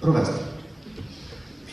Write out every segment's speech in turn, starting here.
провести.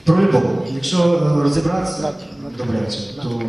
Про любов. Якщо е, розібратися добряче, то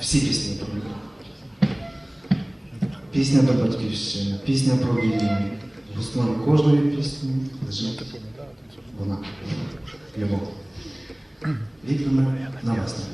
всі пісні про любов. Пісня про батьківщину, пісня про війну. В основі кожної пісні лежить вона. Любов. Вікнами на весну.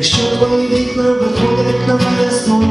Якщо твої вікна виходять на весну,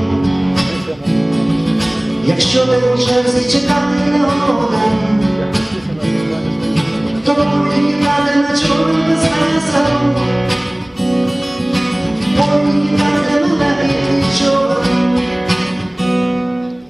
якщо ти в черзі чекати не годен, то повинні дати на без весел, повинні дати на легкий човен,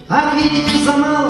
а квітів замало,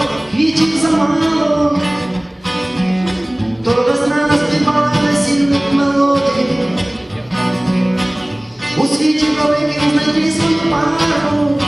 великим знайти свою пару.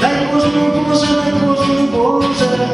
Дай кожному Боже, дай Боже.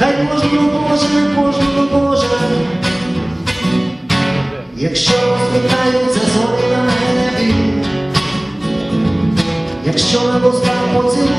Дай кожному Боже, дай кожному. Якщо розмітаються зорі на небі, якщо на вустах поцілунок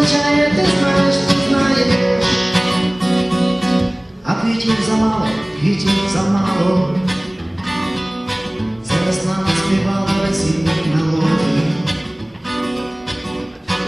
означає, ти знаєш, ти знаєш. А квітів замало, квітів замало. Це весна співала весільних мелодії,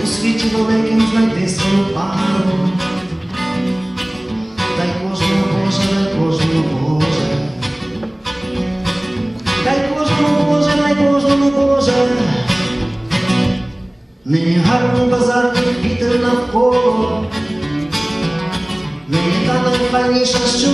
У світі великим знайди свою пару. Гарний базарний вітер навколо, нині та найфайніша, що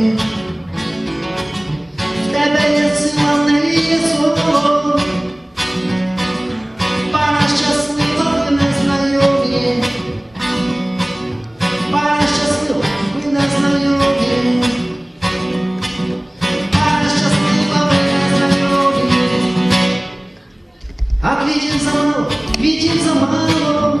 замало, квітів замало,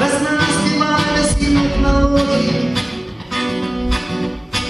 весна співає сінок мелодій.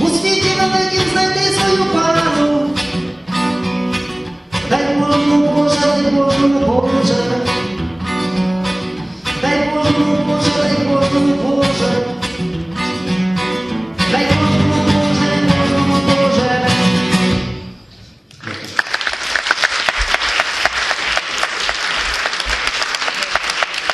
У світі великим знайти свою пару. Дай Божому Боже, дай Божому Боже. Дай Божому Боже, дай Божому Боже.